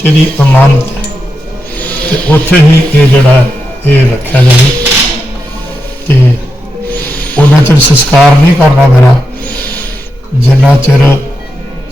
ਉੱਚੇ ਅਮਾਨਤ ਹੈ, ਤੇ ਉੱਥੇ ਹੀ ਇਹ ਜਿਹੜਾ ਇਹ ਰੱਖਿਆ ਜਾਵੇ। ਤੇ ਉਹਨਾਂ ਚਿਰ ਸੰਸਕਾਰ ਨਹੀਂ ਕਰਨਾ ਮੇਰਾ ਜਿੰਨਾ ਚਿਰ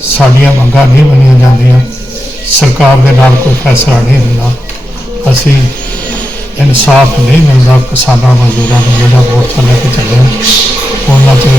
ਸਾਡੀਆਂ ਮੰਗਾਂ ਨਹੀਂ ਮੰਨੀਆਂ ਜਾਂਦੀਆਂ, ਸਰਕਾਰ ਦੇ ਨਾਲ ਕੋਈ ਫੈਸਲਾ ਨਹੀਂ ਹੁੰਦਾ, ਅਸੀਂ ਇਨਸਾਫ ਨਹੀਂ ਮਿਲਦਾ ਕਿਸਾਨਾਂ ਮਜ਼ਦੂਰਾਂ ਨੂੰ, ਜਿਹੜਾ ਮੋਰਚਾ ਲੈ ਕੇ ਚੱਲੇ ਉਹਨਾਂ ਤੇ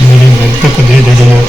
ਮੇਰੀ ਮਿਹਨਤ ਦੇ ਜਿਹੜੇ ਹੈ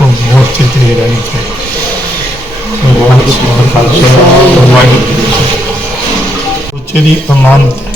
ਉਹ ਮੋਰਚੇ ਤੇ ਹੀ ਰਹਿਣੀ ਚਾਹੀਦੀ। ਵਾਹਿਗੁਰੂ ਜੀ ਕਾ ਖਾਲਸਾ ਵਾਹਿਗੁਰੂ ਜੀ ਕੀ ਉੱਚੇ ਦੀ ਅਮਾਨਤ ਹੈ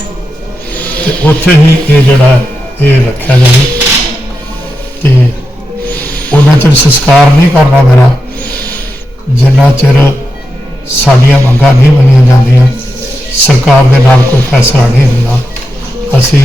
ਤੇ ਉੱਥੇ ਹੀ ਇਹ ਜਿਹੜਾ ਇਹ ਰੱਖਿਆ ਜਾਵੇ ਤੇ ਉਹਨਾਂ ਚਿਰ ਸੰਸਕਾਰ ਨਹੀਂ ਕਰਨਾ ਮੇਰਾ ਜਿੰਨਾ ਚਿਰ ਸਾਡੀਆਂ ਮੰਗਾਂ ਨਹੀਂ ਮੰਨੀਆਂ ਜਾਂਦੀਆਂ, ਸਰਕਾਰ ਦੇ ਨਾਲ ਕੋਈ ਫੈਸਲਾ ਨਹੀਂ ਹੁੰਦਾ, ਅਸੀਂ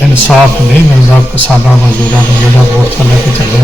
ਇਨਸਾਫ ਨਹੀਂ ਮਿਲਦਾ ਕਿਸਾਨਾਂ ਮਜ਼ਦੂਰਾਂ ਨੂੰ ਜਿਹੜਾ ਮੋਰਚਾ ਲੈ ਕੇ ਚੱਲੇ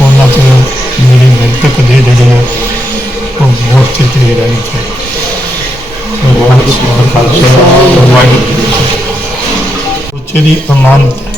ਉਹਨਾਂ ਤੇ ਮੇਰੀ ਮਿਹਨਤ ਦੇ ਮੋਰਚੇ ਹੀ ਰਹਿਣੀ ਚਾਹੀਦੀ ਵਾਹਿਗੁਰੂ ਖਾਲਸਾ ਵਾਹਿਗੁਰੂ ਉੱਚੇ ਦੀ ਅਮਾਨਤ ਹੈ,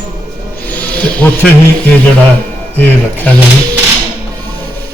ਤੇ ਉੱਥੇ ਹੀ ਇਹ ਜਿਹੜਾ ਇਹ ਰੱਖਿਆ ਜਾਵੇ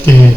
ਤੇ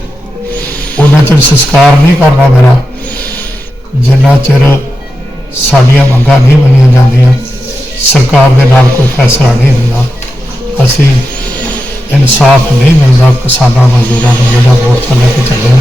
ਉਹਨਾਂ ਚਿਰ ਸੰਸਕਾਰ ਨਹੀਂ ਕਰਨਾ ਮੇਰਾ ਜਿੰਨਾ ਚਿਰ ਸਾਡੀਆਂ ਮੰਗਾਂ ਨਹੀਂ ਮੰਨੀਆਂ ਜਾਂਦੀਆਂ, ਸਰਕਾਰ ਦੇ ਨਾਲ ਕੋਈ ਫੈਸਲਾ ਨਹੀਂ ਹੁੰਦਾ, ਅਸੀਂ ਇਨਸਾਫ ਨਹੀਂ ਮਿਲਦਾ ਕਿਸਾਨਾਂ ਮਜ਼ਦੂਰਾਂ ਨੂੰ ਜਿਹੜਾ ਮੋਰਚਾ ਲੈ ਕੇ ਚੱਲਿਆ।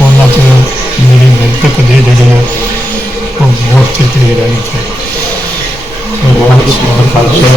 ਉਹਨਾਂ ਤੇ ਮੇਰੀ ਮਿਹਨਤ ਦੇ ਜਿਹੜੇ ਹੈ, ਉਹ ਮੋਰਚੇ ਤੇ ਹੀ ਰਹਿਣੀ ਖਾਲਸਾ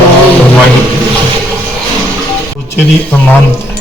ਵਾਹਿਗੁਰੂ ਜੀ ਉੱਚੇ ਦੀ ਅਮਾਨਤ ਹੈ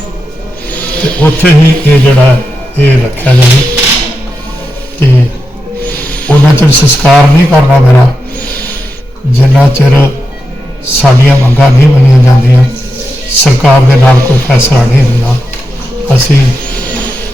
ਤੇ ਉੱਥੇ ਹੀ ਇਹ ਜਿਹੜਾ ਇਹ ਰੱਖਿਆ ਜਾਵੇ ਤੇ ਉਹਨਾਂ ਚਿਰ ਸੰਸਕਾਰ ਨਹੀਂ ਕਰਨਾ ਮੇਰਾ ਜਿੰਨਾ ਚਿਰ ਸਾਡੀਆਂ ਮੰਗਾਂ ਨਹੀਂ ਮੰਨੀਆਂ ਜਾਂਦੀਆਂ ਸਰਕਾਰ ਦੇ ਨਾਲ ਕੋਈ ਫੈਸਲਾ ਨਹੀਂ ਹੁੰਦਾ। ਅਸੀਂ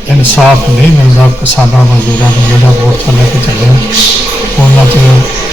ਇਨਸਾਫ ਨਹੀਂ ਮਿਲਦਾ ਕਿਸਾਨਾਂ ਮਜ਼ਦੂਰਾਂ ਨੂੰ ਜਿਹੜਾ ਮੋਰਚਾ ਲੈ ਕੇ ਚੱਲੇ ਉਹਨਾਂ ਤੇ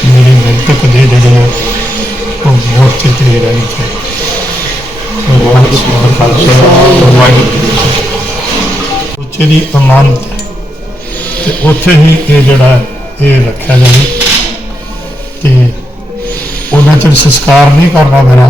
ਮੇਰੀ ਮਿਹਨਤ ਦੇ ਜਿਹੜੇ ਹੈ, ਉਹ ਮੋਰਚੇ ਤੇ ਹੀ ਰਹਿਣੀ ਚਾਹੀਦੀ। ਖਾਲਸਾ ਵਾਹਿਗੁਰੂ ਉੱਚੇ ਦੀ ਅਮਾਨਤ ਹੈ ਤੇ ਉੱਥੇ ਹੀ ਇਹ ਜਿਹੜਾ ਇਹ ਰੱਖਿਆ ਜਾਵੇ ਤੇ ਉਹਨਾਂ ਚਿਰ ਸੰਸਕਾਰ ਨਹੀਂ ਕਰਨਾ ਮੇਰਾ।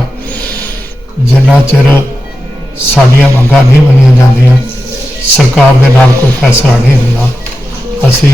ਜਿੰਨਾ ਚਿਰ ਸਾਡੀਆਂ ਮੰਗਾਂ ਨਹੀਂ ਮੰਨੀਆਂ ਜਾਂਦੀਆਂ ਸਰਕਾਰ ਦੇ ਨਾਲ ਕੋਈ ਫੈਸਲਾ ਨਹੀਂ ਹੁੰਦਾ ਅਸੀਂ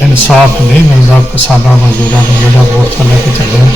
ਇਨਸਾਫ ਨਹੀਂ ਮਿਲਦਾ ਕਿਸਾਨਾਂ ਮਜ਼ਦੂਰਾਂ ਨੂੰ ਜਿਹੜਾ ਮੋਰਚਾ ਲੈ ਕੇ ਚੱਲੇ ਹਾਂ।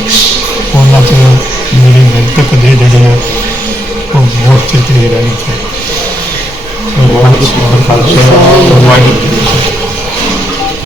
ਉਹਨਾਂ ਤੇ ਮੇਰੀ ਮਿਹਨਤ ਦੇ ਜਿਹੜੇ ਹੈ, ਉਹ ਮੋਰਚੇ ਤੇ ਰਹਿਣੀ ਚਾਹੀਦੀ ਵਾਹਿਗੁਰੂ ਜੀ ਕਾ ਖਾਲਸਾ ਵਾਹਿਗੁਰੂ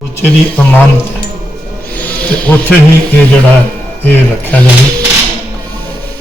ਉੱਚੇ ਦੀ ਅਮਾਨਤ ਤੇ ਉੱਥੇ ਹੀ ਇਹ ਜਿਹੜਾ ਇਹ ਰੱਖਿਆ ਜਾਵੇ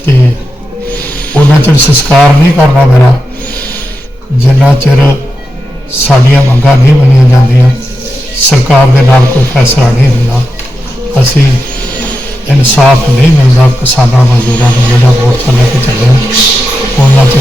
ਤੇ ਉਹਨਾਂ ਚਿਰ ਸੰਸਕਾਰ ਨਹੀਂ ਕਰਨਾ ਮੇਰਾ ਜਿੰਨਾ ਚਿਰ ਸਾਡੀਆਂ ਮੰਗਾਂ ਨਹੀਂ ਮੰਨੀਆਂ ਜਾਂਦੀਆਂ ਸਰਕਾਰ ਦੇ ਨਾਲ ਕੋਈ ਫੈਸਲਾ ਨਹੀਂ ਹੁੰਦਾ। ਅਸੀਂ ਇਨਸਾਫ ਨਹੀਂ ਮਿਲਦਾ ਕਿਸਾਨਾਂ ਮਜ਼ਦੂਰਾਂ ਨੂੰ ਜਿਹੜਾ ਮੋਰਚਾ ਲੈ ਕੇ ਚੱਲੇ ਹਾਂ। ਉਹਨਾਂ ਤੇ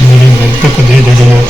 ਮੇਰੀ ਮਿਹਨਤ ਦੇ ਜਿਹੜੇ ਹੈ,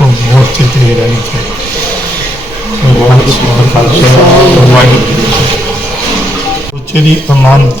ਉਹ ਮੋਰਚੇ ਤੇ ਰਹਿਣੀ ਚਾਹੀਦੀ। ਵਾਹਿਗੁਰੂ ਦੀ ਅਮਾਨਤ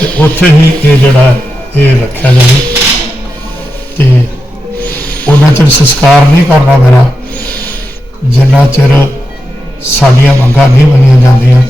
ਤੇ ਉੱਥੇ ਹੀ ਇਹ ਜਿਹੜਾ ਇਹ ਰੱਖਿਆ ਜਾਵੇ। ਤੇ ਉਹਨਾਂ ਚਿਰ ਸੰਸਕਾਰ ਨਹੀਂ ਕਰਨਾ ਮੇਰਾ। ਜਿੰਨਾ ਚਿਰ ਸਾਡੀਆਂ ਮੰਗਾਂ ਨਹੀਂ ਮੰਨੀਆਂ ਜਾਂਦੀਆਂ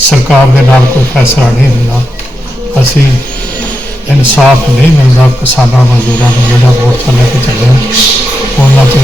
ਸਰਕਾਰ ਦੇ ਨਾਲ ਕੋਈ ਫੈਸਲਾ ਨਹੀਂ ਹੁੰਦਾ ਅਸੀਂ ਇਨਸਾਫ ਨਹੀਂ ਮਿਲਦਾ ਕਿਸਾਨਾਂ ਮਜ਼ਦੂਰਾਂ ਨੂੰ ਜਿਹੜਾ ਮੋਰਚਾ ਲੈ ਕੇ ਚੱਲੇ ਉਹਨਾਂ ਤੇ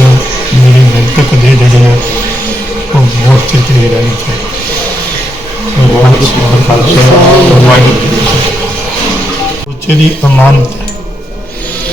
ਮੇਰੀ ਮਿਹਨਤ ਦੇ ਜਿਹੜੇ ਹੈ, ਉਹ ਮੋਰਚੇ ਤੇ ਰਹਿਣੀ ਚਾਹੀਦੀ। ਵਾਹਿਗੁਰੂ ਜੀ ਕਾ ਖਾਲਸਾ ਵਾਹਿਗੁਰੂ ਜੀ ਕੀ ਦੀ ਅਮਾਨਤ ਹੈ।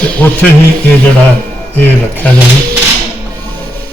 ਤੇ ਉੱਥੇ ਹੀ ਇਹ ਜਿਹੜਾ ਇਹ ਰੱਖਿਆ ਜਾਵੇ।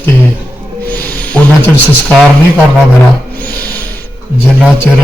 ਤੇ ਉਹਨਾਂ ਚਿਰ ਸੰਸਕਾਰ ਨਹੀਂ ਕਰਨਾ ਮੇਰਾ ਜਿੰਨਾ ਚਿਰ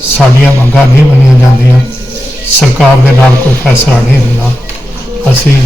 ਸਾਡੀਆਂ ਮੰਗਾਂ ਨਹੀਂ ਮੰਨੀਆਂ ਜਾਂਦੀਆਂ, ਸਰਕਾਰ ਦੇ ਨਾਲ ਕੋਈ ਫੈਸਲਾ ਨਹੀਂ ਹੁੰਦਾ, ਅਸੀਂ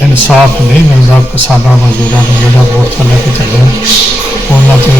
ਇਨਸਾਫ ਨਹੀਂ ਮਿਲਦਾ ਕਿਸਾਨਾਂ ਮਜ਼ਦੂਰਾਂ ਨੂੰ ਜਿਹੜਾ ਮੋਰਚਾ ਲੈ ਕੇ ਚੱਲੇ ਉਹਨਾਂ ਤੇ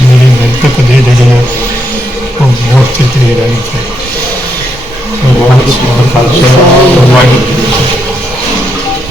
ਮੇਰੀ ਮਿਹਨਤ ਦੇ ਜਿਹੜੇ ਉਹ ਮੋਰਚੇ ਤੇ ਹੀ ਰਹਿਣੀ ਚਾਹੀਦੀ। ਵਾਹਿਗੁਰੂ ਜੀ ਕਾ ਖਾਲਸਾ ਵਾਹਿਗੁਰੂ ਜੀ ਕੀ ਫਤਿਹ